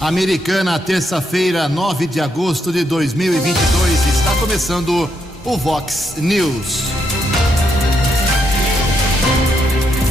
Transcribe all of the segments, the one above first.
Americana, terça-feira, 9 de agosto de 2022. Está começando o Vox News.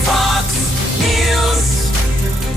Vox News.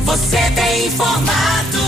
Você tem informado.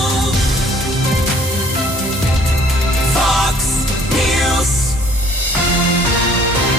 Vox News.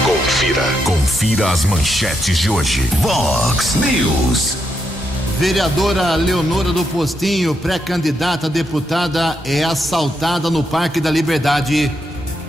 Confira. Confira as manchetes de hoje. Vox News. Vereadora Leonora do Postinho, pré-candidata deputada, é assaltada no Parque da Liberdade.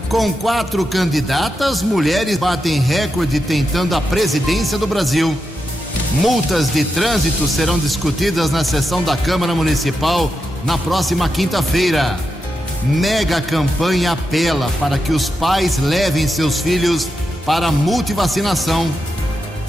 Com quatro candidatas, mulheres batem recorde tentando a presidência do Brasil. Multas de trânsito serão discutidas na sessão da Câmara Municipal na próxima quinta-feira. Mega campanha apela para que os pais levem seus filhos para multivacinação.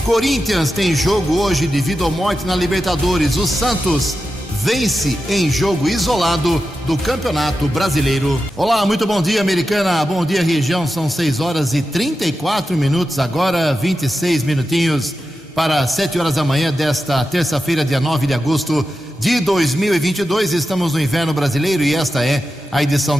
Corinthians tem jogo hoje devido à morte na Libertadores. O Santos vence em jogo isolado do Campeonato Brasileiro. Olá, muito bom dia, Americana. Bom dia, região. São 6 horas e 34 minutos, agora 26 minutinhos para 7 horas da manhã desta terça-feira, dia 9 de agosto de 2022. Estamos no inverno brasileiro e esta é a edição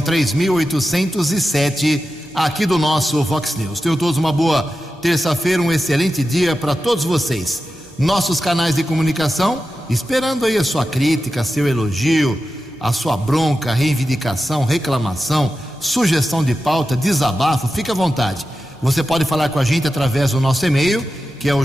3807 aqui do nosso Vox News. Tenham todos uma boa terça-feira, um excelente dia para todos vocês. Nossos canais de comunicação, esperando aí a sua crítica, seu elogio, a sua bronca, reivindicação, reclamação, sugestão de pauta, desabafo, fique à vontade. Você pode falar com a gente através do nosso e-mail, que é o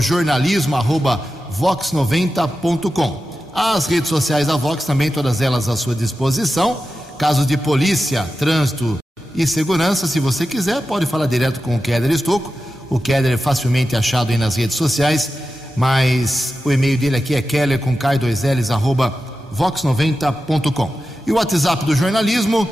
jornalismo@vox90.com. As redes sociais da Vox também todas elas à sua disposição. Casos de polícia, trânsito e segurança, se você quiser, pode falar direto com o Keller Estocco o Keller é facilmente achado aí nas redes sociais, mas o e-mail dele aqui é keller com k2ls arroba vox90.com. E o WhatsApp do jornalismo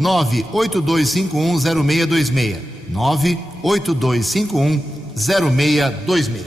982510626. 982510626.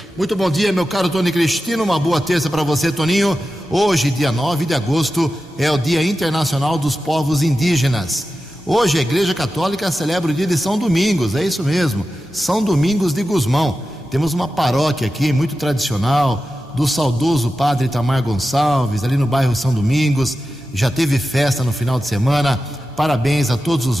Muito bom dia, meu caro Tony Cristino. Uma boa terça para você, Toninho. Hoje, dia 9 de agosto, é o Dia Internacional dos Povos Indígenas. Hoje a Igreja Católica celebra o dia de São Domingos, é isso mesmo, São Domingos de Gusmão. Temos uma paróquia aqui muito tradicional, do saudoso Padre Tamar Gonçalves, ali no bairro São Domingos. Já teve festa no final de semana. Parabéns a todos os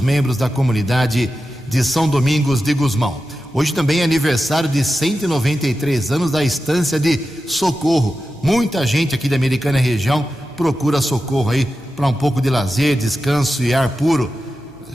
membros da comunidade de São Domingos de Gusmão. Hoje também é aniversário de 193 anos da estância de Socorro. Muita gente aqui da Americana região procura socorro aí para um pouco de lazer, descanso e ar puro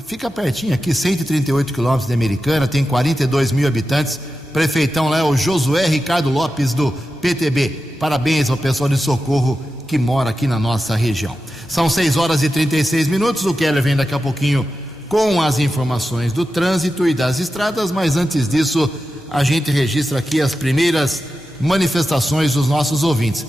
fica pertinho aqui, 138 quilômetros de Americana, tem 42 mil habitantes. Prefeitão lá é o Josué Ricardo Lopes do PTB. Parabéns ao pessoal de socorro que mora aqui na nossa região. São 6 horas e 36 minutos. O Keller vem daqui a pouquinho com as informações do trânsito e das estradas, mas antes disso, a gente registra aqui as primeiras manifestações dos nossos ouvintes.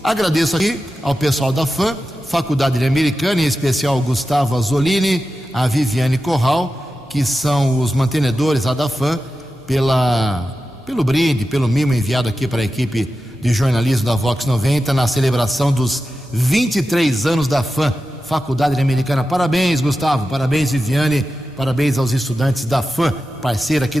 Agradeço aqui ao pessoal da FAM, Faculdade Americana, em especial Gustavo Azolini a Viviane Corral, que são os mantenedores da FAM, pela, pelo brinde, pelo mimo enviado aqui para a equipe de jornalismo da Vox 90 na celebração dos 23 anos da FAM, Faculdade Americana. Parabéns, Gustavo, parabéns, Viviane, parabéns aos estudantes da FAM, parceira aqui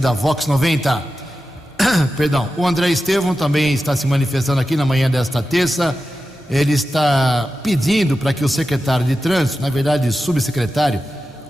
da Vox 90. Perdão, o André Estevam também está se manifestando aqui na manhã desta terça. Ele está pedindo para que o secretário de trânsito, na verdade, subsecretário,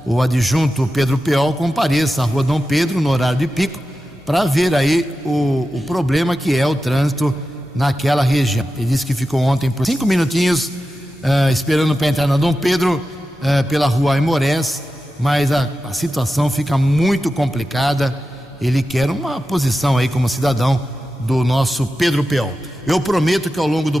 o adjunto Pedro Peol compareça à rua Dom Pedro no horário de pico para ver aí o, o problema que é o trânsito naquela região. Ele disse que ficou ontem por cinco minutinhos uh, esperando para entrar na Dom Pedro uh, pela rua Aimorés, mas a, a situação fica muito complicada. Ele quer uma posição aí como cidadão do nosso Pedro Peol. Eu prometo que ao longo do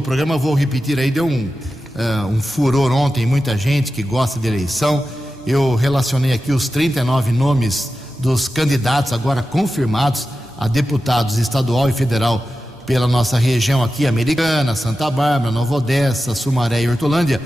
programa vou repetir aí, deu um, uh, um furor ontem, muita gente que gosta de eleição eu relacionei aqui os 39 nomes dos candidatos agora confirmados a deputados estadual e federal pela nossa região aqui, Americana, Santa Bárbara, Nova Odessa, Sumaré e Hortolândia.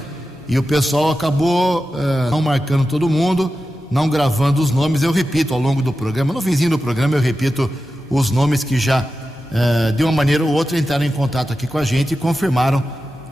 E o pessoal acabou uh, não marcando todo mundo, não gravando os nomes. Eu repito ao longo do programa, no finzinho do programa, eu repito os nomes que já, uh, de uma maneira ou outra, entraram em contato aqui com a gente e confirmaram,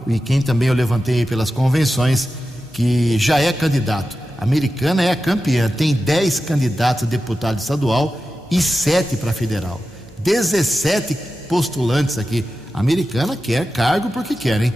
e quem também eu levantei pelas convenções, que já é candidato Americana é a campeã, tem 10 candidatos a deputado estadual e 7 para federal. 17 postulantes aqui. A Americana quer cargo porque querem.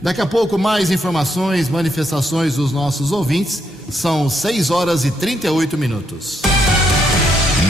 Daqui a pouco, mais informações, manifestações dos nossos ouvintes. São 6 horas e 38 minutos.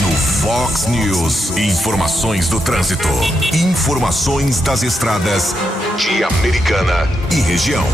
No Fox News, informações do trânsito. Informações das estradas de Americana e região.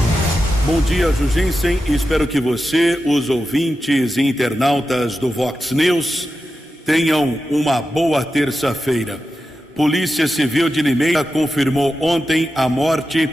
Bom dia, Jugensen. Espero que você, os ouvintes e internautas do Vox News, tenham uma boa terça-feira. Polícia Civil de Limeira confirmou ontem a morte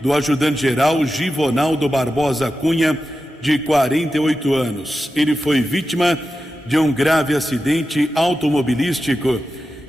do ajudante-geral Givonaldo Barbosa Cunha, de 48 anos. Ele foi vítima de um grave acidente automobilístico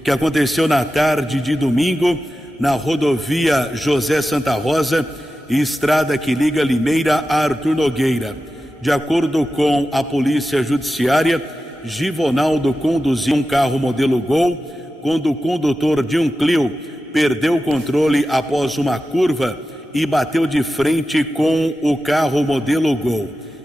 que aconteceu na tarde de domingo na rodovia José Santa Rosa, estrada que liga Limeira a Artur Nogueira. De acordo com a Polícia Judiciária, Givonaldo conduziu um carro modelo Gol quando o condutor de um Clio perdeu o controle após uma curva e bateu de frente com o carro modelo Gol.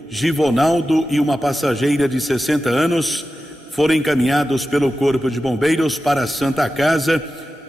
Givonaldo e uma passageira de 60 anos foram encaminhados pelo Corpo de Bombeiros para a Santa Casa,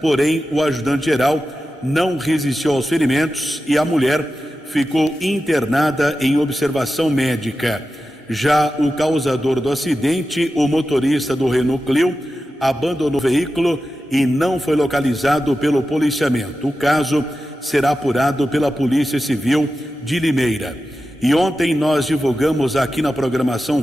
porém o ajudante geral não resistiu aos ferimentos e a mulher ficou internada em observação médica. Já o causador do acidente, o motorista do Renault Clio, abandonou o veículo e não foi localizado pelo policiamento. O caso será apurado pela Polícia Civil de Limeira. E ontem nós divulgamos aqui na programação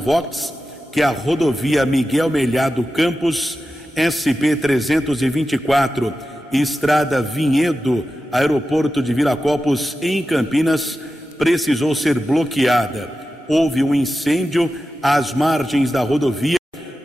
Vox que a rodovia Miguel Melhado Campos, SP 324, Estrada Vinhedo, Aeroporto de Viracopos, em Campinas, precisou ser bloqueada. Houve um incêndio às margens da rodovia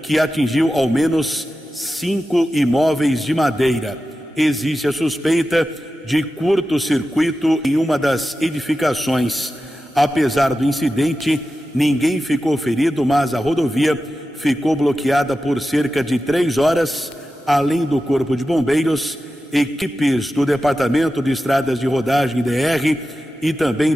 que atingiu ao menos cinco imóveis de madeira. Existe a suspeita de curto-circuito em uma das edificações. Apesar do incidente, ninguém ficou ferido, mas a rodovia ficou bloqueada por cerca de três horas. Além do Corpo de Bombeiros, equipes do Departamento de Estradas de Rodagem DR e também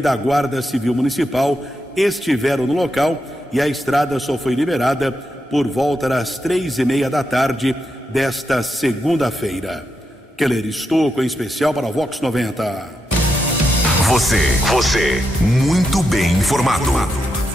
da Guarda Civil Municipal estiveram no local e a estrada só foi liberada por volta das três e meia da tarde desta segunda-feira. Keller Estouco, em especial para a Vox 90. Você, você, muito bem informado.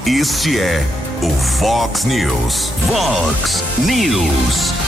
Este é o Fox News. Fox News.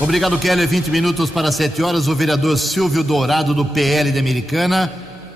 Obrigado, Keller. 20 minutos para 7 horas. O vereador Silvio Dourado, do PL de Americana,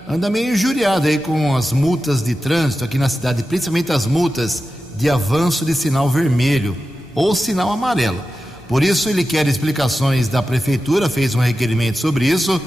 anda meio injuriado aí com as multas de trânsito aqui na cidade, principalmente as multas de avanço de sinal vermelho ou sinal amarelo. Por isso, ele quer explicações da prefeitura, fez um requerimento sobre isso,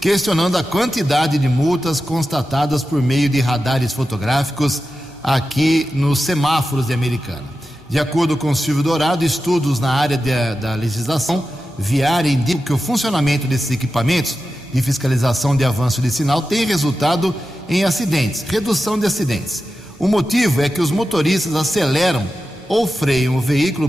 questionando a quantidade de multas constatadas por meio de radares fotográficos aqui nos semáforos de Americana. De acordo com Silvio Dourado, estudos na área de, da legislação viária indicam que o funcionamento desses equipamentos de fiscalização de avanço de sinal tem resultado em acidentes, redução de acidentes. O motivo é que os motoristas aceleram ou freiam o veículo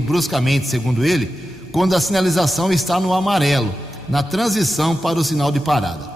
bruscamente, segundo ele, quando a sinalização está no amarelo, na transição para o sinal de parada.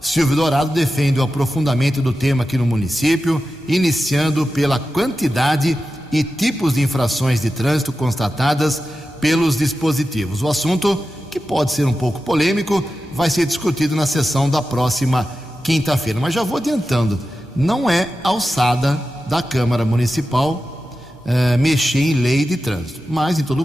Silvio Dourado defende o aprofundamento do tema aqui no município, iniciando pela quantidade e tipos de infrações de trânsito constatadas pelos dispositivos. O assunto, que pode ser um pouco polêmico, vai ser discutido na sessão da próxima quinta-feira. Mas já vou adiantando, não é alçada da Câmara Municipal uh, mexer em lei de trânsito. Mas, em todo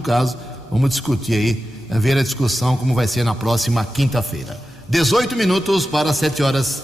caso, vamos discutir aí, uh, ver a discussão como vai ser na próxima quinta-feira. 18 minutos para 7 horas.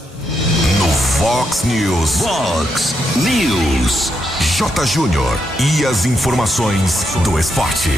Fox News. Fox News. J. Júnior. E as informações do esporte.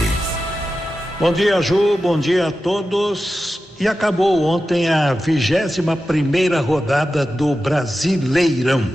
Bom dia, Ju. Bom dia a todos. E acabou ontem a 21 primeira rodada do Brasileirão.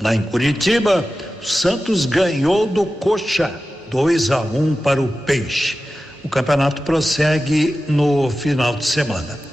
Lá em Curitiba, Santos ganhou do Coxa 2 a 1 um para o Peixe. O campeonato prossegue no final de semana.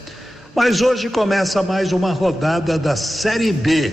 Mas hoje começa mais uma rodada da Série B,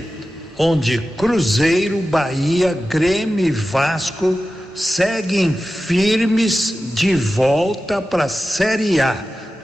onde Cruzeiro, Bahia, Grêmio e Vasco seguem firmes de volta para a Série A,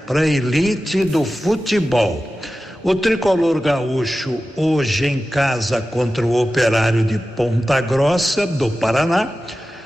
para a elite do futebol. O tricolor gaúcho, hoje em casa contra o operário de Ponta Grossa, do Paraná.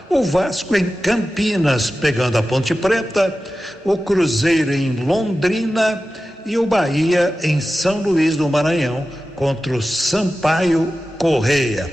O Vasco em Campinas, pegando a Ponte Preta. O Cruzeiro em Londrina. E o Bahia em São Luís do Maranhão, contra o Sampaio Correia.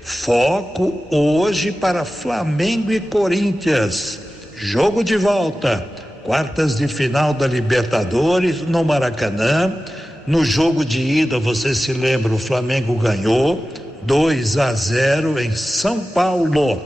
Foco hoje para Flamengo e Corinthians. Jogo de volta. Quartas de final da Libertadores no Maracanã. No jogo de ida, você se lembra, o Flamengo ganhou 2 a 0 em São Paulo.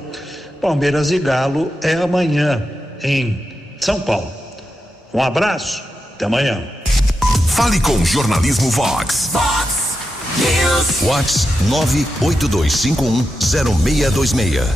Palmeiras e Galo é amanhã em São Paulo. Um abraço, até amanhã. Fale com Jornalismo Vox. Fox News. Whats 982510626.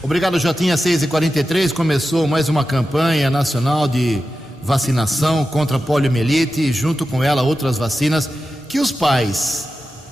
Obrigado, Jotinha. 6 e 43 começou mais uma campanha nacional de vacinação contra a poliomielite e, junto com ela, outras vacinas que os pais,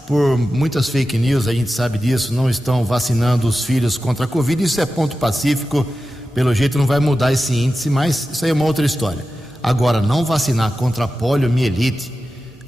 por muitas fake news, a gente sabe disso, não estão vacinando os filhos contra a Covid. Isso é ponto pacífico. Pelo jeito, não vai mudar esse índice, mas isso aí é uma outra história. Agora, não vacinar contra poliomielite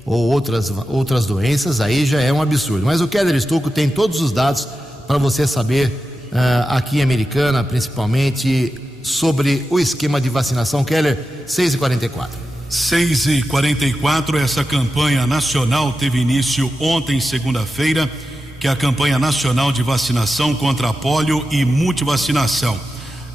ou outras, outras doenças, aí já é um absurdo. Mas o Keller Estocco tem todos os dados para você saber, ah, aqui em Americana, principalmente, sobre o esquema de vacinação. Keller, 6 e 44 6 e 44 essa campanha nacional teve início ontem, segunda-feira, que é a campanha nacional de vacinação contra a polio e multivacinação.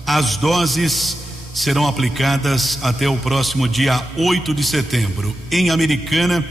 As doses serão aplicadas até o próximo dia 8 de setembro. Em Americana,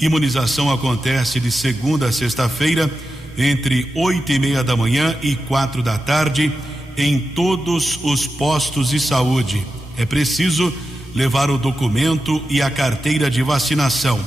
imunização acontece de segunda a sexta-feira, entre oito e meia da manhã e quatro da tarde, em todos os postos de saúde. É preciso levar o documento e a carteira de vacinação.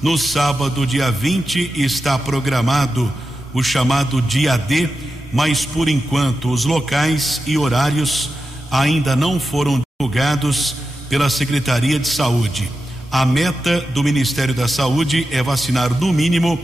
No sábado, dia 20, está programado o chamado dia D, mas por enquanto os locais e horários ainda não foram divulgados pela Secretaria de Saúde. A meta do Ministério da Saúde é vacinar no mínimo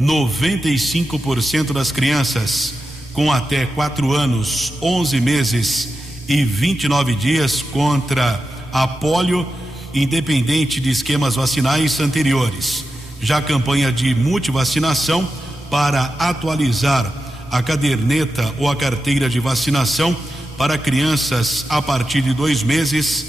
95% das crianças com até 4 anos, 11 meses e 29 dias contra a polio, independente de esquemas vacinais anteriores. Já a campanha de multivacinação para atualizar a caderneta ou a carteira de vacinação para crianças a partir de dois meses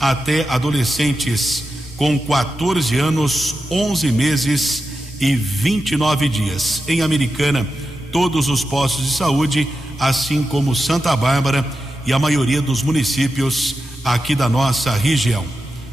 até adolescentes com 14 anos, 11 meses e 29 dias. Em Americana, todos os postos de saúde, assim como Santa Bárbara e a maioria dos municípios aqui da nossa região.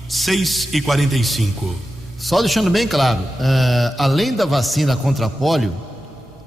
6 e 45 Só deixando bem claro, uh, além da vacina contra a polio,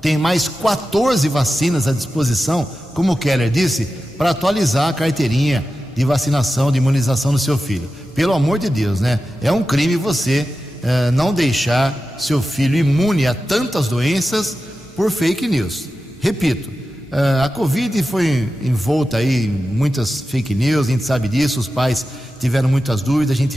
tem mais 14 vacinas à disposição, como o Keller disse, para atualizar a carteirinha de vacinação, de imunização do seu filho. Pelo amor de Deus, né? É um crime você uh, não deixar seu filho imune a tantas doenças por fake news. Repito, uh, a Covid foi envolta aí em muitas fake news, a gente sabe disso, os pais tiveram muitas dúvidas, a gente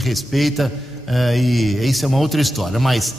respeita uh, e isso é uma outra história. Mas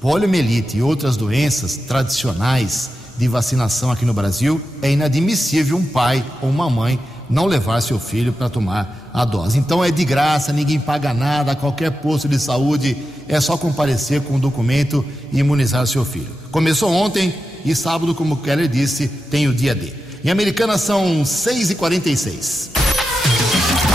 poliomielite e outras doenças tradicionais de vacinação aqui no Brasil, é inadmissível um pai ou uma mãe não levar seu filho para tomar a dose. Então é de graça, ninguém paga nada, qualquer posto de saúde é só comparecer com o documento e imunizar seu filho. Começou ontem e sábado, como o Keller disse, tem o dia D. Em Americana são 6h46.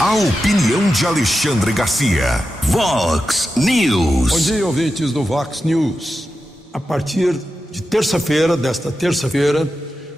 A opinião de Alexandre Garcia. Vox News. Bom dia, ouvintes do Vox News. A partir de terça-feira, desta terça-feira,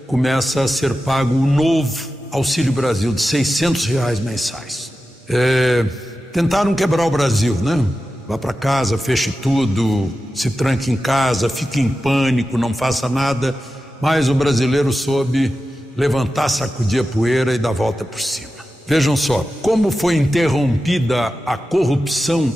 começa a ser pago o novo Auxílio Brasil de 600 reais mensais. É, tentaram quebrar o Brasil, né? Vá para casa, feche tudo, se tranque em casa, fique em pânico, não faça nada. Mas o brasileiro soube levantar, sacudir a poeira e dar volta por cima. Vejam só, como foi interrompida a corrupção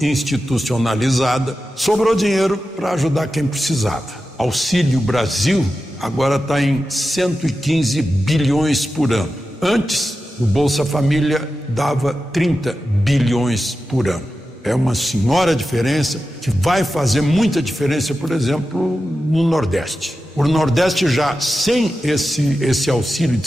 institucionalizada, sobrou dinheiro para ajudar quem precisava. Auxílio Brasil agora está em 115 bilhões por ano. Antes, o Bolsa Família dava 30 bilhões por ano. É uma senhora diferença que vai fazer muita diferença, por exemplo, no Nordeste. O Nordeste já sem esse esse auxílio de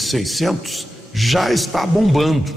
600 já está bombando.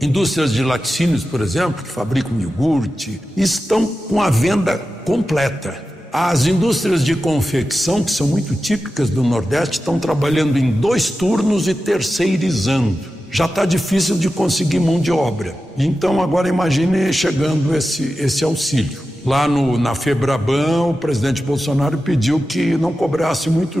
Indústrias de laticínios, por exemplo, que fabricam iogurte, estão com a venda completa. As indústrias de confecção, que são muito típicas do Nordeste, estão trabalhando em dois turnos e terceirizando. Já está difícil de conseguir mão de obra. Então, agora imagine chegando esse, esse auxílio. Lá no, na Febraban, o presidente Bolsonaro pediu que não cobrasse muito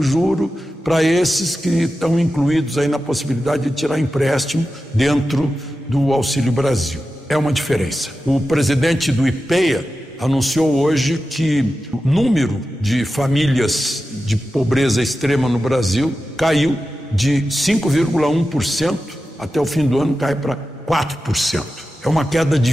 juro para esses que estão incluídos aí na possibilidade de tirar empréstimo dentro do Auxílio Brasil. É uma diferença. O presidente do IPEA anunciou hoje que o número de famílias de pobreza extrema no Brasil caiu de 5,1% até o fim do ano cai para 4%. É uma queda de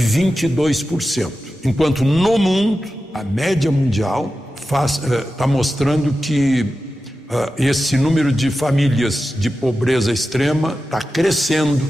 22%. Enquanto no mundo, a média mundial está uh, mostrando que uh, esse número de famílias de pobreza extrema está crescendo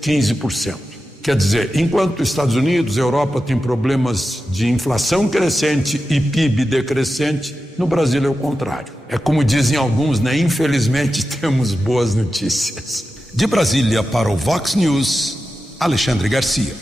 15%. Quer dizer, enquanto os Estados Unidos, a Europa tem problemas de inflação crescente e PIB decrescente, no Brasil é o contrário. É como dizem alguns, né? Infelizmente temos boas notícias. De Brasília para o Vox News, Alexandre Garcia.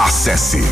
Acesse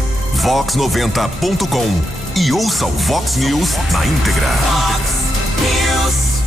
vox90.com e ouça o Vox News na íntegra. News.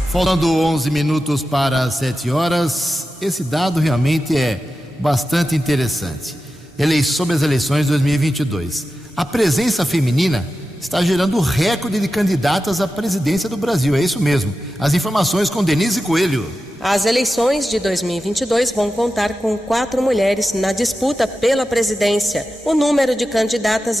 Faltando 11 minutos para 7 horas, esse dado realmente é bastante interessante. Ele, sobre as eleições de 2022. A presença feminina está gerando recorde de candidatas à presidência do Brasil. É isso mesmo. As informações com Denise Coelho. As eleições de 2022 vão contar com quatro mulheres na disputa pela presidência. O número de candidatas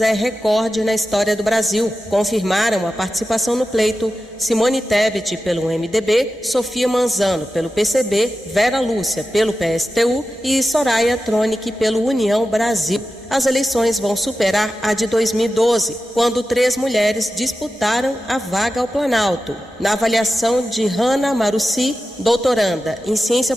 é recorde na história do Brasil. Confirmaram a participação no pleito Simone Tebet pelo MDB, Sofia Manzano pelo PCB, Vera Lúcia pelo PSTU e Soraya Tronic pelo União Brasil as eleições vão superar a de 2012, quando três mulheres disputaram a vaga ao Planalto. Na avaliação de Hanna Marussi, doutoranda em ciência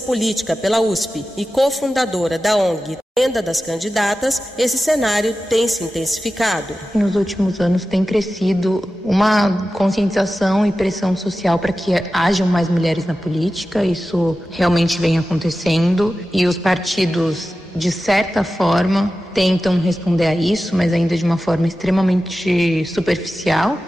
política pela USP e cofundadora da ONG Tenda das Candidatas, esse cenário tem se intensificado. Nos últimos anos tem crescido uma conscientização e pressão social para que hajam mais mulheres na política, isso realmente vem acontecendo e os partidos de certa forma, tentam responder a isso, mas ainda de uma forma extremamente superficial,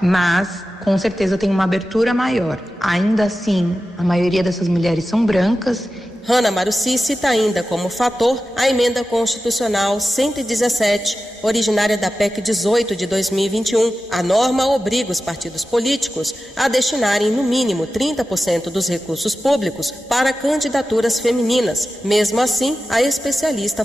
mas com certeza tem uma abertura maior. Ainda assim, a maioria dessas mulheres são brancas Hanna Maruci cita ainda como fator a emenda constitucional 117, originária da PEC 18 de 2021. A norma obriga os partidos políticos a destinarem no mínimo 30% dos recursos públicos para candidaturas femininas. Mesmo assim, a especialista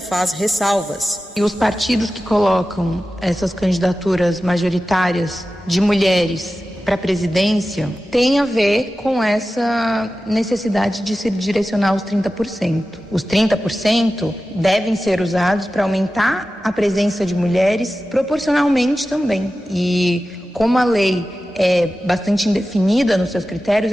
faz ressalvas. E os partidos que colocam essas candidaturas majoritárias de mulheres para a presidência tem a ver com essa necessidade de se direcionar os 30%. Os 30% devem ser usados para aumentar a presença de mulheres proporcionalmente também. E como a lei é bastante indefinida nos seus critérios,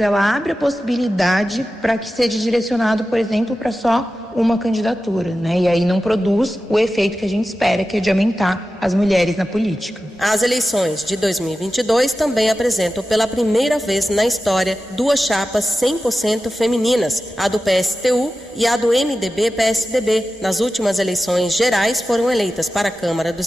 ela abre a possibilidade para que seja direcionado, por exemplo, para só uma candidatura, né? E aí não produz o efeito que a gente espera, que é de aumentar as mulheres na política. As eleições de 2022 também apresentam pela primeira vez na história duas chapas 100% femininas, a do PSTU e a do MDB-PSDB. Nas últimas eleições gerais foram eleitas para a Câmara dos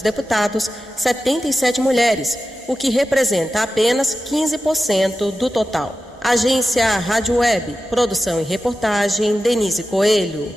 Deputados 77 mulheres, o que representa apenas 15% do total. Agência Rádio Web, produção e reportagem Denise Coelho.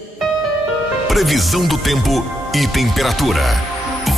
Previsão do tempo e temperatura.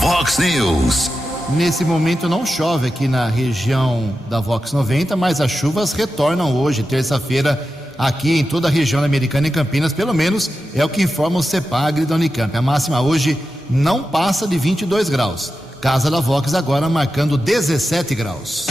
Vox News. Nesse momento não chove aqui na região da Vox 90, mas as chuvas retornam hoje, terça-feira, aqui em toda a região americana e Campinas, pelo menos é o que informa o CEPAGRE da Unicamp. A máxima hoje não passa de 22 graus. Casa da Vox agora marcando 17 graus.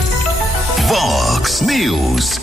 Vox News.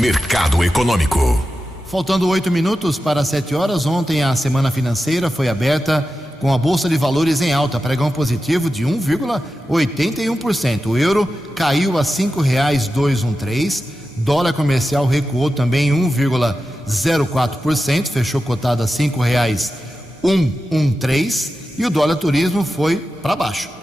Mercado Econômico. Faltando oito minutos para sete horas, ontem a semana financeira foi aberta com a Bolsa de Valores em alta, pregão positivo de 1,81%. O euro caiu a R$ 5,213, dólar comercial recuou também 1,04%, fechou cotado a R$ 5,113 e o dólar turismo foi para baixo, R$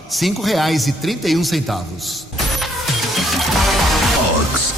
5,31.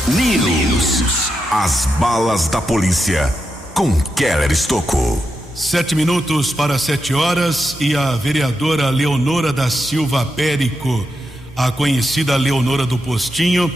News. As balas da polícia com Keller Estocou. Sete minutos para sete horas e a vereadora Leonora da Silva Périco, a conhecida Leonora do Postinho,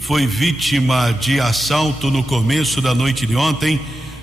foi vítima de assalto no começo da noite de ontem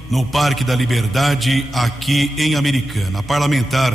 no Parque da Liberdade, aqui em Americana. A parlamentar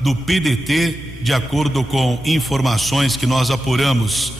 do PDT, de acordo com informações que nós apuramos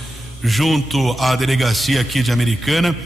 junto à delegacia aqui de Americana.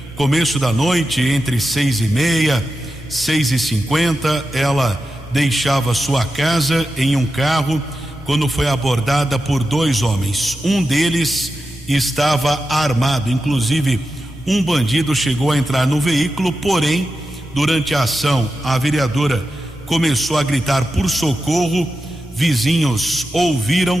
Começo da noite, entre seis e meia, seis e cinquenta, ela deixava sua casa em um carro quando foi abordada por dois homens. Um deles estava armado, inclusive um bandido chegou a entrar no veículo, porém, durante a ação, a vereadora começou a gritar por socorro. Vizinhos ouviram,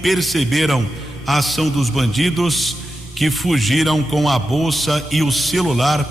perceberam a ação dos bandidos que fugiram com a bolsa e o celular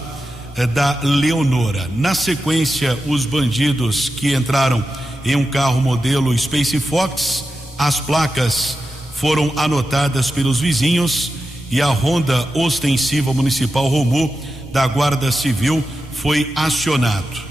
eh, da Leonora. Na sequência, os bandidos que entraram em um carro modelo Space Fox, as placas foram anotadas pelos vizinhos e a Ronda Ostensiva Municipal Romu da Guarda Civil foi acionado.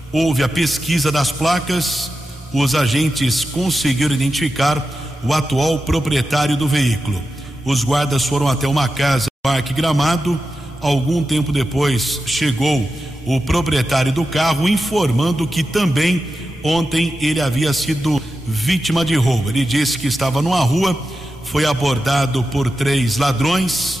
Houve a pesquisa das placas, os agentes conseguiram identificar o atual proprietário do veículo. Os guardas foram até uma casa no Parque Gramado. Algum tempo depois chegou o proprietário do carro informando que também ontem ele havia sido vítima de roubo. Ele disse que estava numa rua, foi abordado por três ladrões,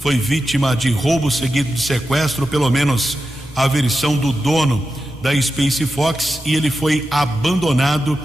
foi vítima de roubo seguido de sequestro, pelo menos a versão do dono da Space Fox, e ele foi abandonado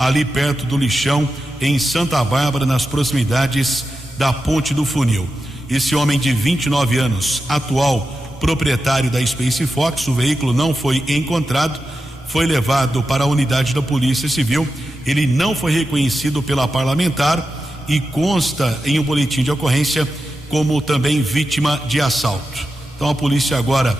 ali perto do lixão em Santa Bárbara, nas proximidades da Ponte do Funil. Esse homem de 29 anos, atual proprietário da Space Fox, o veículo não foi encontrado, foi levado para a unidade da Polícia Civil. Ele não foi reconhecido pela parlamentar e consta em um boletim de ocorrência como também vítima de assalto. Então a polícia agora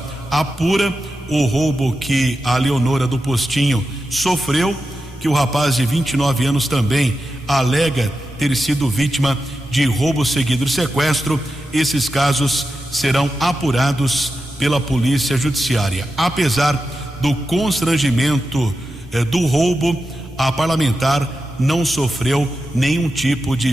apura o roubo que a Leonora do Postinho sofreu, que o rapaz de 29 anos também alega ter sido vítima de roubo seguido de sequestro. Esses casos serão apurados pela Polícia Judiciária. Apesar do constrangimento eh, do roubo, a parlamentar não sofreu nenhum tipo de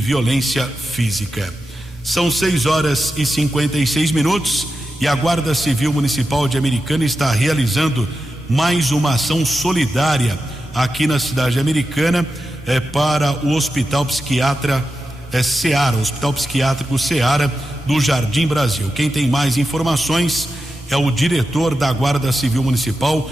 violência física. São 6 horas e 56 minutos e a Guarda Civil Municipal de Americana está realizando mais uma ação solidária aqui na cidade americana eh, para o Hospital Psiquiatra é Seara, Hospital Psiquiátrico Seara do Jardim Brasil. Quem tem mais informações é o diretor da Guarda Civil Municipal,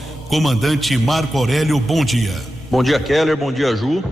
comandante Marco Aurélio. Bom dia. Bom dia, Keller. Bom dia, Ju.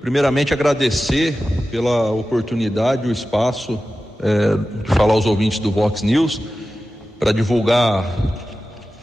Primeiramente, agradecer pela oportunidade, o espaço é, de falar aos ouvintes do Vox News para divulgar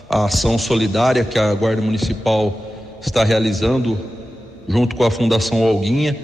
a ação solidária que a Guarda Municipal está realizando junto com a Fundação Alguinha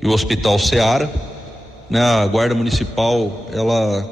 e o Hospital Seara né? A Guarda Municipal, ela,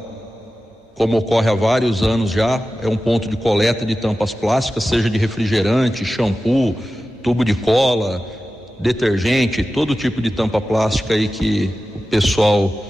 como ocorre há vários anos já, é um ponto de coleta de tampas plásticas, seja de refrigerante, shampoo, tubo de cola, detergente, todo tipo de tampa plástica aí que o pessoal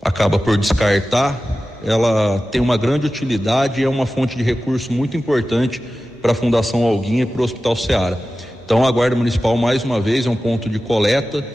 acaba por descartar, ela tem uma grande utilidade e é uma fonte de recurso muito importante para a Fundação Alguinha e para o Hospital Seara. Então a Guarda Municipal mais uma vez é um ponto de coleta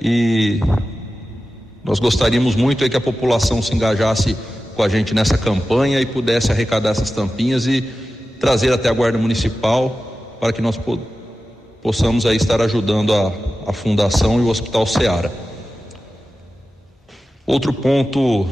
e nós gostaríamos muito que a população se engajasse com a gente nessa campanha e pudesse arrecadar essas tampinhas e trazer até a Guarda Municipal para que nós possamos aí estar ajudando a, a Fundação e o Hospital Seara. Outro ponto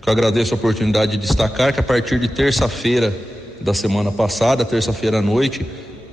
que eu agradeço a oportunidade de destacar que a partir de terça-feira da semana passada, terça-feira à noite,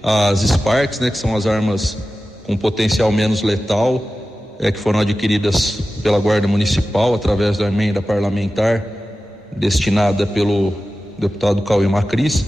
as Sparks, né, que são as armas com potencial menos letal, é, que foram adquiridas pela Guarda Municipal através da emenda parlamentar destinada pelo deputado Cauê Macris,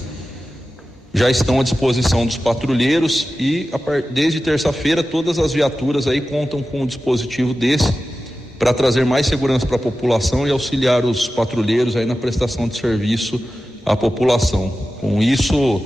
já estão à disposição dos patrulheiros e desde terça-feira todas as viaturas aí contam com um dispositivo desse para trazer mais segurança para a população e auxiliar os patrulheiros aí na prestação de serviço à população. Com isso,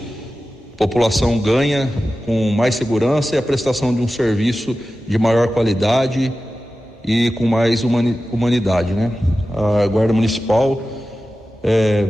a população ganha com mais segurança e a prestação de um serviço de maior qualidade e com mais humanidade, né? A Guarda Municipal é,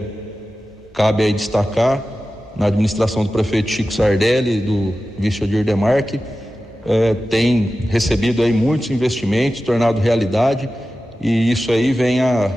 cabe aí destacar na administração do prefeito Chico Sardelli do vice Odir Demarque é, tem recebido aí muitos investimentos, tornado realidade e isso aí vem a,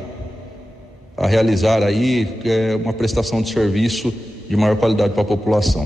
a realizar aí é, uma prestação de serviço de maior qualidade para a população.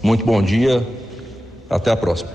Muito bom dia, até a próxima.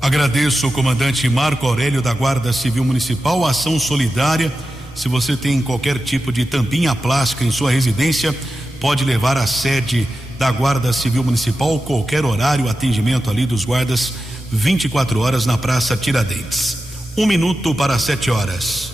Agradeço o comandante Marco Aurélio da Guarda Civil Municipal, ação solidária. Se você tem qualquer tipo de tampinha plástica em sua residência, pode levar à sede da Guarda Civil Municipal, qualquer horário, atendimento ali dos guardas, 24 horas na Praça Tiradentes. Um minuto para sete horas.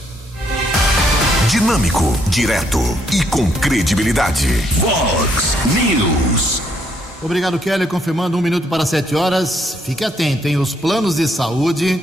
Dinâmico, direto e com credibilidade. Vox News. Obrigado, Kelly. Confirmando um minuto para sete horas. Fique atento, hein? Os planos de saúde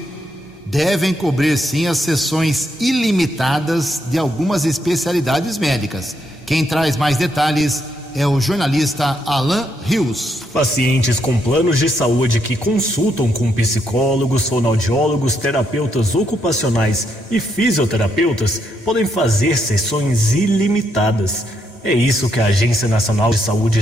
devem cobrir sim as sessões ilimitadas de algumas especialidades médicas. Quem traz mais detalhes é o jornalista Alan Rios. Pacientes com planos de saúde que consultam com psicólogos, fonoaudiólogos, terapeutas ocupacionais e fisioterapeutas podem fazer sessões ilimitadas. É isso que a Agência Nacional de Saúde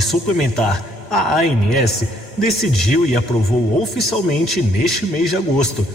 Suplementar, a ANS, decidiu e aprovou oficialmente neste mês de agosto.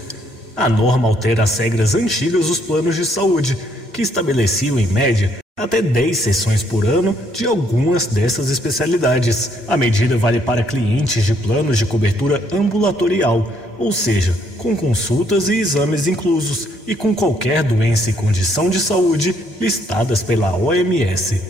A norma altera as regras antigas dos planos de saúde, que estabeleciam, em média, até 10 sessões por ano de algumas dessas especialidades. A medida vale para clientes de planos de cobertura ambulatorial, ou seja, com consultas e exames inclusos e com qualquer doença e condição de saúde listadas pela OMS.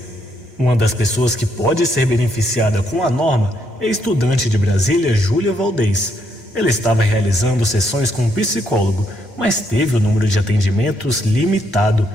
Uma das pessoas que pode ser beneficiada com a norma é a estudante de Brasília Júlia Valdez. Ela estava realizando sessões com um psicólogo, mas teve o número de atendimentos limitado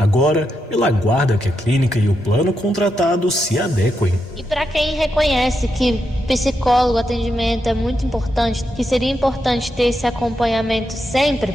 Agora, ela aguarda que a clínica e o plano contratado se adequem. E para quem reconhece que psicólogo, atendimento é muito importante, que seria importante ter esse acompanhamento sempre,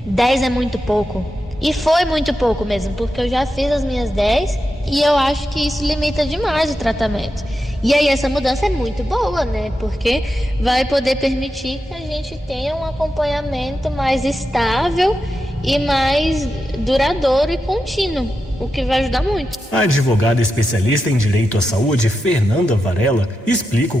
10 é muito pouco. E foi muito pouco mesmo, porque eu já fiz as minhas 10 e eu acho que isso limita demais o tratamento. E aí essa mudança é muito boa, né? Porque vai poder permitir que a gente tenha um acompanhamento mais estável e mais duradouro e contínuo, o que vai ajudar muito. A advogada especialista em direito à saúde, Fernanda Varela, explica o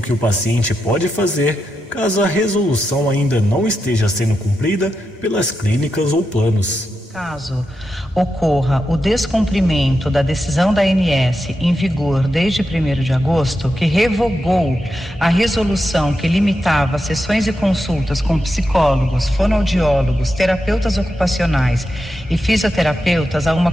que o paciente pode fazer caso a resolução ainda não esteja sendo cumprida pelas clínicas ou planos. Caso ocorra o descumprimento da decisão da ANS em vigor desde 1 de agosto, que revogou a resolução que limitava sessões e consultas com psicólogos, fonoaudiólogos, terapeutas ocupacionais e fisioterapeutas a uma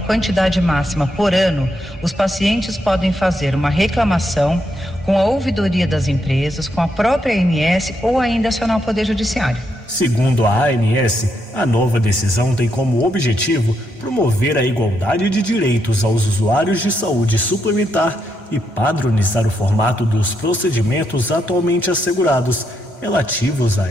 quantidade máxima por ano, os pacientes podem fazer uma reclamação com a ouvidoria das empresas, com a própria ANS ou ainda acionar o Poder Judiciário. Segundo a ANS, a nova decisão tem como objetivo promover a igualdade de direitos aos usuários de saúde suplementar e padronizar o formato dos procedimentos atualmente assegurados relativos a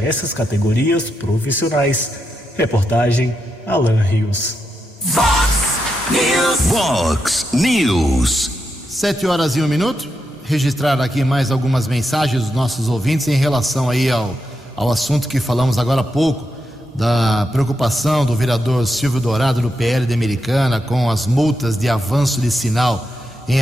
essas categorias profissionais. Reportagem Alan Rios. Fox News. Fox News. Sete horas e um minuto. Registrar aqui mais algumas mensagens dos nossos ouvintes em relação aí ao ao assunto que falamos agora há pouco, da preocupação do vereador Silvio Dourado do PL de Americana com as multas de avanço de sinal em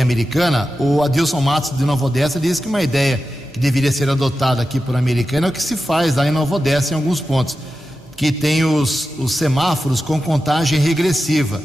Americana, o Adilson Matos de Nova Odessa disse que uma ideia que deveria ser adotada aqui por Americana é o que se faz lá em Nova Odessa em alguns pontos, que tem os, os semáforos com contagem regressiva.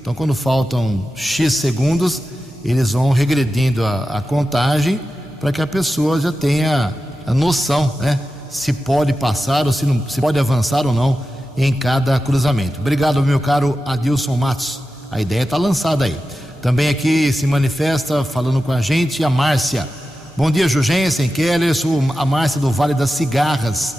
Então, quando faltam X segundos, eles vão regredindo a, a contagem para que a pessoa já tenha a noção, né? Se pode passar ou se, não, se pode avançar ou não em cada cruzamento. Obrigado, meu caro Adilson Matos. A ideia está lançada aí. Também aqui se manifesta falando com a gente a Márcia. Bom dia, Jugensen, Keller, sou a Márcia do Vale das Cigarras,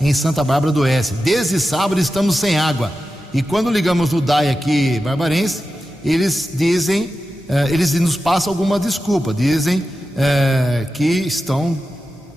em Santa Bárbara do Oeste. Desde sábado estamos sem água. E quando ligamos no DAI aqui, Barbarense, eles dizem, eh, eles nos passam alguma desculpa, dizem eh, que estão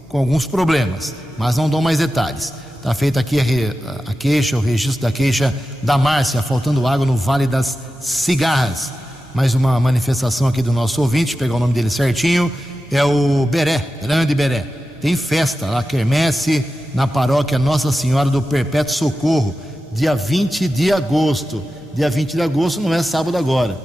com alguns problemas mas não dou mais detalhes. Está feita aqui a, a, queixa, o registro da queixa da Márcia, faltando água no Vale das Cigarras. Mais uma manifestação aqui do nosso ouvinte, pegar o nome dele certinho, é o Beré, Grande Beré. Tem festa lá, quermesse, na paróquia Nossa Senhora do Perpétuo Socorro, dia 20 de agosto. Dia 20 de agosto não é sábado agora,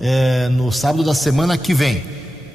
é no sábado da semana que vem.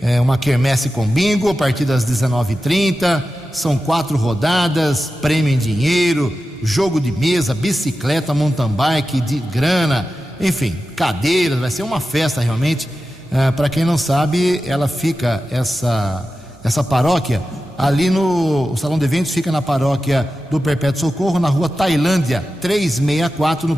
É uma quermesse com bingo a partir das 19h30 são quatro rodadas, prêmio em dinheiro, jogo de mesa, bicicleta, mountain bike, de grana, enfim, cadeiras, vai ser uma festa realmente. Uh, Para quem não sabe, ela fica, essa, essa paróquia ali no o salão de eventos fica na paróquia do Perpétuo Socorro, na rua Tailândia, 364, no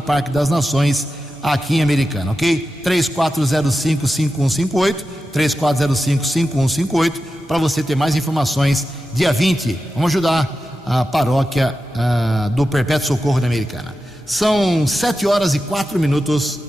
Parque das Nações, aqui em Americana, ok? 3405-5158, 3405-5158, para você ter mais informações. Dia 20, vamos ajudar a paróquia uh, do Perpétuo Socorro da Americana. São 7 horas e 4 minutos.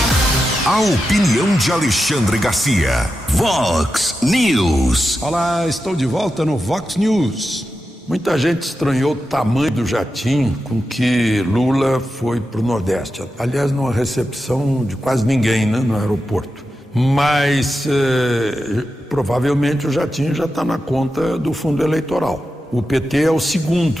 A opinião de Alexandre Garcia. Vox News. Olá, estou de volta no Vox News. Muita gente estranhou o tamanho do jatinho com que Lula foi para o Nordeste. Aliás, numa recepção de quase ninguém né, no aeroporto. Mas eh, provavelmente o jatinho já está na conta do fundo eleitoral. O PT é o segundo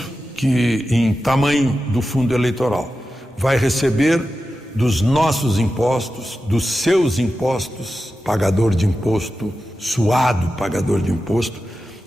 que, em tamanho do fundo eleitoral, vai receber dos nossos impostos, dos seus impostos, pagador de imposto, suado pagador de imposto,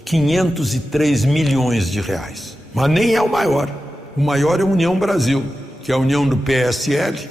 503 milhões de reais. Mas nem é o maior. O maior é a União Brasil, que é a união do PSL,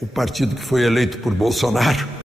o partido que foi eleito por Bolsonaro,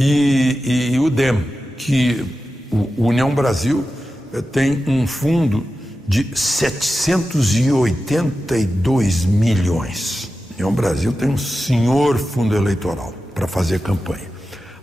e, e o DEM, que o União Brasil eh, tem um fundo de 782 milhões. União Brasil tem um senhor fundo eleitoral para fazer campanha.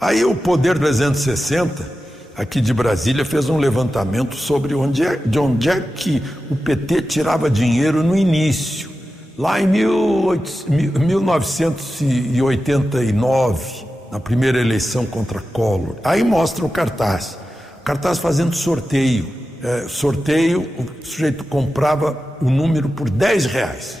Aí o Poder 360, aqui de Brasília, fez um levantamento sobre onde é, de onde é que o PT tirava dinheiro no início. Lá em 1989, na primeira eleição contra Collor. Aí mostra o cartaz. O cartaz fazendo sorteio. É, sorteio, o sujeito comprava o número por 10 reais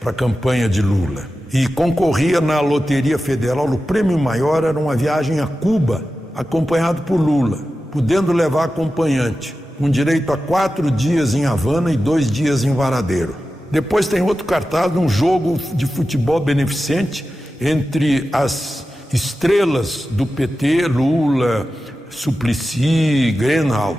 para a campanha de Lula e concorria na Loteria Federal. O prêmio maior era uma viagem a Cuba, acompanhado por Lula, podendo levar acompanhante, com direito a quatro dias em Havana e dois dias em Varadeiro. Depois tem outro cartaz um jogo de futebol beneficente entre as estrelas do PT, Lula, Suplicy, Grenal,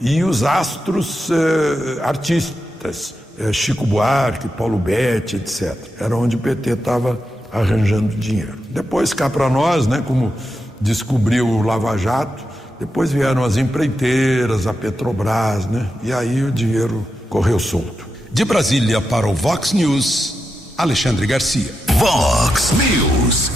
e os astros eh, artistas é, Chico Buarque, Paulo Betti, etc. Era onde o PT estava arranjando dinheiro. Depois cá para nós, né, como descobriu o Lava Jato, depois vieram as empreiteiras, a Petrobras, né? E aí o dinheiro correu solto. De Brasília para o Vox News, Alexandre Garcia. Vox News.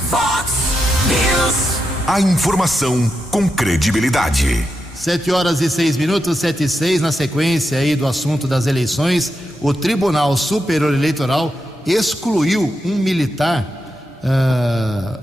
Vox News. A informação com credibilidade. Sete horas e seis minutos, sete e seis, na sequência aí do assunto das eleições, o Tribunal Superior Eleitoral excluiu um militar uh,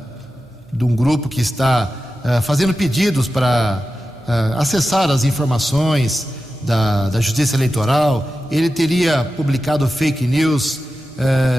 de um grupo que está uh, fazendo pedidos para uh, acessar as informações da, da Justiça Eleitoral. Ele teria publicado fake news,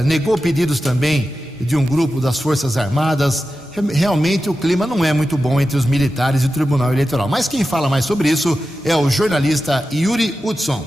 negou pedidos também de um grupo das Forças Armadas realmente o clima não é muito bom entre os militares e o Tribunal Eleitoral. Mas quem fala mais sobre isso é o jornalista Yuri Hudson.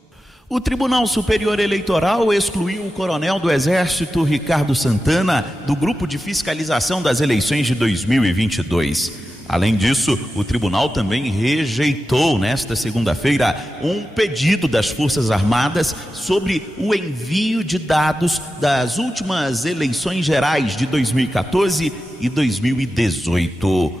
O Tribunal Superior Eleitoral excluiu o coronel do Exército Ricardo Santana do grupo de fiscalização das eleições de 2022. Além disso, o tribunal também rejeitou nesta segunda-feira um pedido das Forças Armadas sobre o envio de dados das últimas eleições gerais de 2014 e 2018.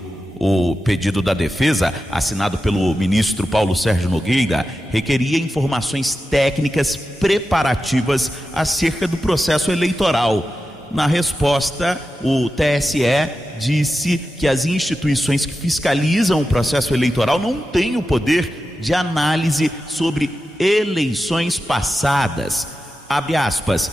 O pedido da defesa, assinado pelo ministro Paulo Sérgio Nogueira, requeria informações técnicas preparativas acerca do processo eleitoral. Na resposta, o TSE disse que as instituições que fiscalizam o processo eleitoral não têm o poder de análise sobre eleições passadas. Abre aspas,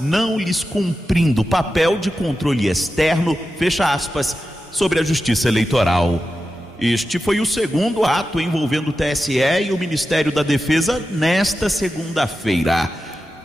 não lhes cumprindo papel de controle externo, fecha aspas, sobre a justiça eleitoral. Este foi o segundo ato envolvendo o TSE e o Ministério da Defesa nesta segunda-feira.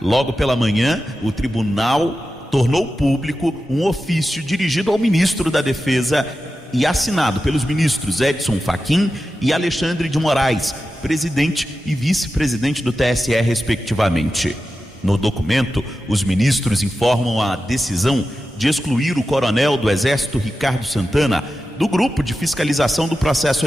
Logo pela manhã, o tribunal tornou público um ofício dirigido ao ministro da Defesa e assinado pelos ministros Edson Fachin e Alexandre de Moraes, presidente e vice-presidente do TSE, respectivamente. No documento, os ministros informam a decisão de excluir o coronel do Exército Ricardo Santana do grupo de fiscalização do processo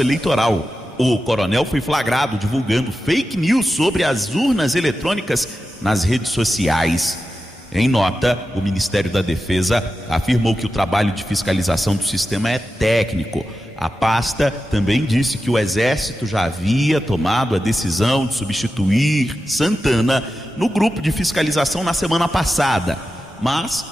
eleitoral. O coronel foi flagrado divulgando fake news sobre as urnas eletrônicas nas redes sociais. Em nota, o Ministério da Defesa afirmou que o trabalho de fiscalização do sistema é técnico. A pasta também disse que o Exército já havia tomado a decisão de substituir Santana no grupo de fiscalização na semana passada, mas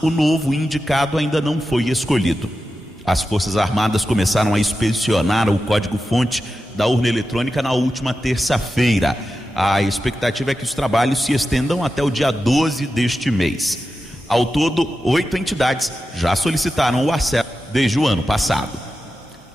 o novo indicado ainda não foi escolhido. As Forças Armadas começaram a inspecionar o código-fonte da urna eletrônica na última terça-feira. A expectativa é que os trabalhos se estendam até o dia 12 deste mês. Ao todo, oito entidades já solicitaram o acesso desde o ano passado.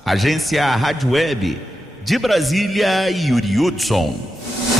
Agência Rádio Web de Brasília, Yuri Hudson.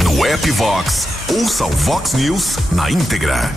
No app Vox, ouça o Vox News na íntegra.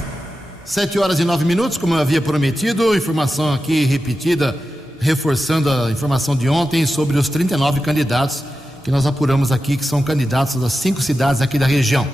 Sete horas e nove minutos, como eu havia prometido, informação aqui repetida, reforçando a informação de ontem sobre os 39 candidatos que nós apuramos aqui, que são candidatos das cinco cidades aqui da região.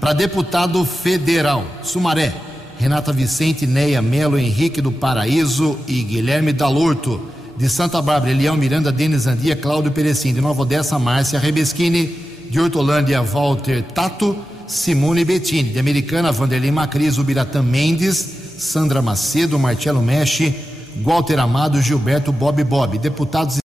Para deputado federal, Sumaré, Renata Vicente, Neia Melo, Henrique do Paraíso e Guilherme Dalorto de Santa Bárbara, Elião Miranda, Denis Andia, Cláudio Perecim, de Nova Odessa, Márcia Rebeschini, de Hortolândia, Walter Tato, Simone Bettini, de Americana, Vanderlei Macris, Ubiratã Mendes, Sandra Macedo, Marcelo Mexe, Walter Amado, Gilberto Bob Bob, deputados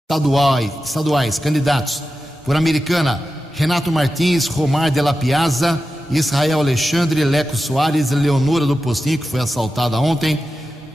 estaduais, estaduais candidatos por Americana, Renato Martins, Romar de la Piazza, Israel Alexandre, Leco Soares, Leonora do Postinho, que foi assaltada ontem,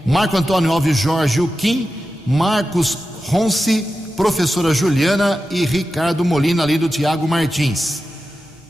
Marco Antônio Alves Jorge, o Kim, Marcos Ronce, professora Juliana e Ricardo Molina, ali do Tiago Martins.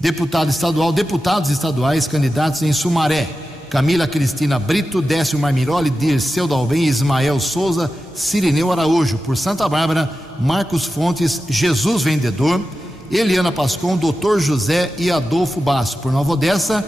Deputado estadual, deputados estaduais, candidatos em Sumaré. Camila Cristina Brito, Décio Marmiroli, Dirceu Dalben, Ismael Souza, Cirineu Araújo. Por Santa Bárbara, Marcos Fontes, Jesus Vendedor, Eliana Pascon, Doutor José e Adolfo Basso. Por Nova Odessa,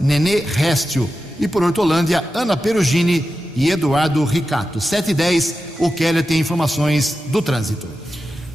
Nenê Restio. E por Hortolândia, Ana Perugini e Eduardo Ricato. 7 e 10, o Keller tem informações do trânsito.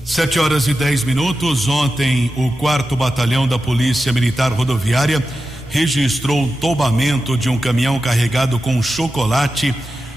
7 horas e 10 minutos. Ontem, o quarto batalhão da Polícia Militar Rodoviária registrou o tombamento de um caminhão carregado com chocolate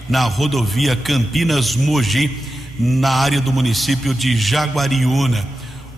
na rodovia Campinas Mogi, na área do município de Jaguariúna.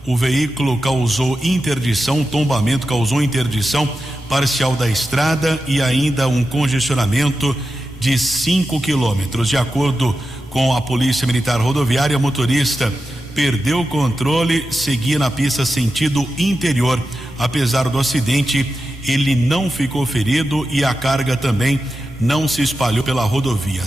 O veículo causou interdição, tombamento causou interdição parcial da estrada e ainda um congestionamento de 5 quilômetros. De acordo com a Polícia Militar Rodoviária, o motorista perdeu o controle, seguia na pista sentido interior. Apesar do acidente, ele não ficou ferido e a carga também não se espalhou pela rodovia.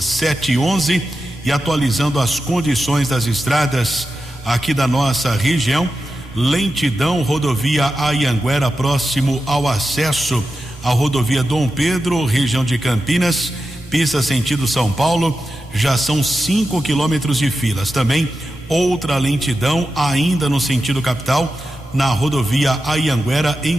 7 e 11 e atualizando as condições das estradas aqui da nossa região. Lentidão, rodovia Ayanguera, próximo ao acesso à rodovia Dom Pedro, região de Campinas pista sentido São Paulo, já são 5 quilômetros de filas. Também outra lentidão ainda no sentido capital, na rodovia Ayanguera, em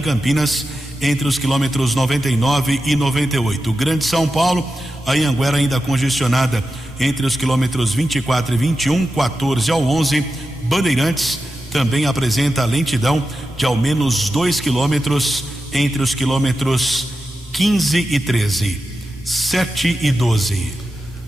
Campinas, entre os quilômetros 99 e 98. Grande São Paulo, Ayanguera ainda congestionada entre os quilômetros 24 e 21, 14 ao 11. Bandeirantes também apresenta lentidão de ao menos 2 quilômetros entre os quilômetros 15 e 13. 7 e 12.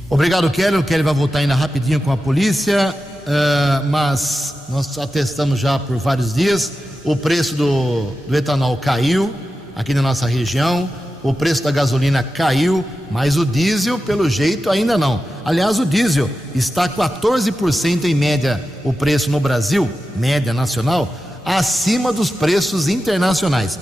Obrigado, Kelly. O Kelly vai voltar ainda rapidinho com a polícia, uh, mas nós atestamos já por vários dias. O preço do, do etanol caiu aqui na nossa região, o preço da gasolina caiu, mas o diesel, pelo jeito, ainda não. Aliás, o diesel está 14% em média o preço no Brasil, média nacional, acima dos preços internacionais.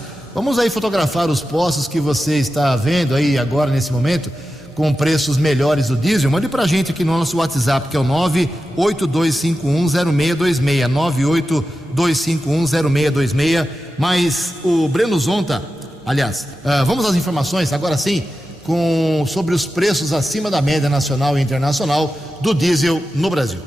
Vamos aí fotografar os postos que você está vendo aí agora nesse momento com preços melhores do diesel. Mande para a gente aqui no nosso WhatsApp que é o 982510626 982510626. Mas o Breno Zonta, aliás, uh, vamos às informações agora sim com sobre os preços acima da média nacional e internacional do diesel no Brasil.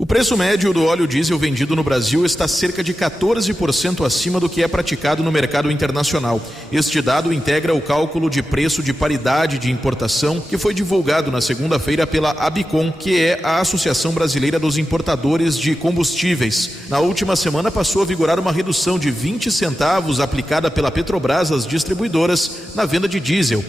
O preço médio do óleo diesel vendido no Brasil está cerca de 14% acima do que é praticado no mercado internacional. Este dado integra o cálculo de preço de paridade de importação que foi divulgado na segunda-feira pela Abicom, que é a Associação Brasileira dos Importadores de Combustíveis. Na última semana passou a vigorar uma redução de 20 centavos aplicada pela Petrobras às distribuidoras na venda de diesel.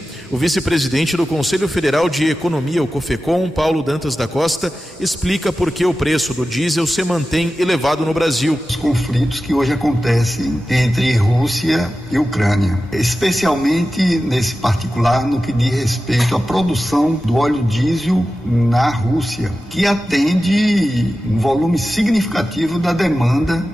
O vice-presidente do Conselho Federal de Economia, o COFECOM, Paulo Dantas da Costa, explica por que o preço do diesel se mantém elevado no Brasil. Os conflitos que hoje acontecem entre Rússia e Ucrânia, especialmente nesse particular no que diz respeito à produção do óleo diesel na Rússia, que atende um volume significativo da demanda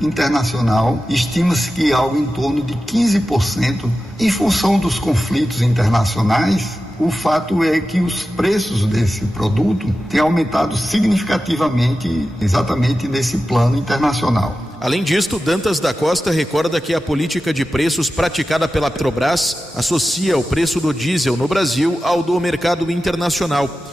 internacional. Estima-se que algo em torno de 15% em função dos conflitos internacionais, o fato é que os preços desse produto têm aumentado significativamente exatamente nesse plano internacional. Além disto, Dantas da Costa recorda que a política de preços praticada pela Petrobras associa o preço do diesel no Brasil ao do mercado internacional.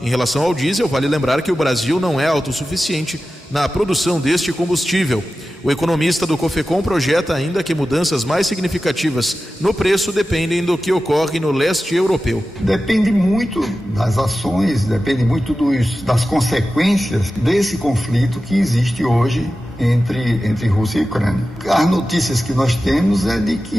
Em relação ao diesel, vale lembrar que o Brasil não é autossuficiente na produção deste combustível. O economista do COFECOM projeta ainda que mudanças mais significativas no preço dependem do que ocorre no leste europeu. Depende muito das ações, depende muito dos, das consequências desse conflito que existe hoje entre, entre Rússia e Ucrânia. As notícias que nós temos é de que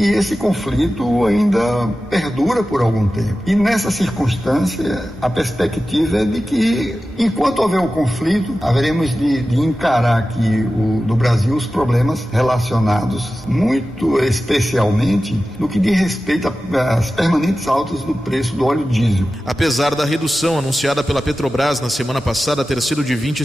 esse conflito ainda perdura por algum tempo. E nessa circunstância, a perspectiva é de que, enquanto houver o conflito, haveremos de, de encarar aqui o, no Brasil os problemas relacionados, muito especialmente, no que diz respeito às permanentes altas do preço do óleo diesel. Apesar da redução anunciada pela Petrobras na semana passada ter sido de 20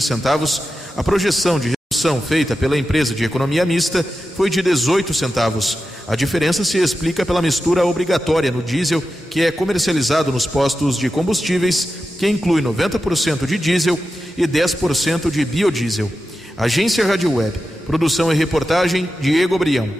centavos, a projeção de redução feita pela empresa de economia mista foi de 18 centavos. A diferença se explica pela mistura obrigatória no diesel que é comercializado nos postos de combustíveis, que inclui 90% de diesel e 10% de biodiesel. Agência Rádio Web. Produção e reportagem Diego Brião.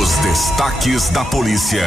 Os destaques da polícia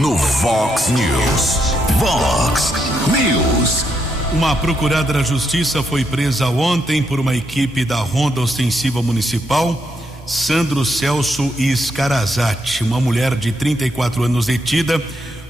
no Vox News. Vox News. Uma procurada da Justiça foi presa ontem por uma equipe da Ronda Ostensiva Municipal. Sandro Celso Scarazati, uma mulher de 34 anos detida,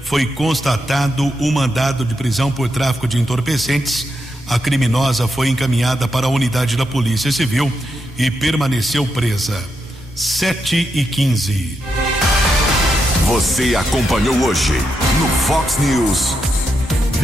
foi constatado o um mandado de prisão por tráfico de entorpecentes. A criminosa foi encaminhada para a unidade da Polícia Civil e permaneceu presa. 7 e 15. Você acompanhou hoje no Fox News.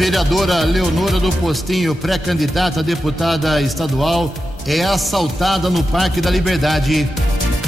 Vereadora Leonora do Postinho, pré-candidata a deputada estadual, é assaltada no Parque da Liberdade.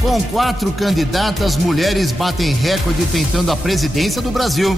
Com quatro candidatas, mulheres batem recorde tentando a presidência do Brasil.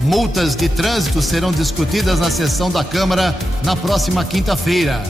Multas de trânsito serão discutidas na sessão da Câmara na próxima quinta-feira.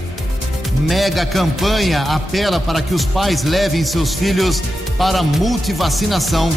Mega campanha apela para que os pais levem seus filhos para multivacinação.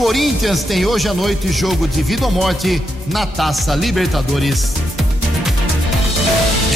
Corinthians tem hoje à noite jogo de vida ou morte na Taça Libertadores.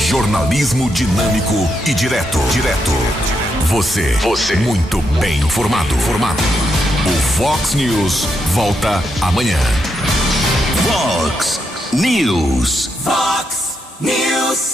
Jornalismo dinâmico e direto. Direto. Você. Você. Muito bem informado. Formado. O Fox News volta amanhã. Fox News. Fox News.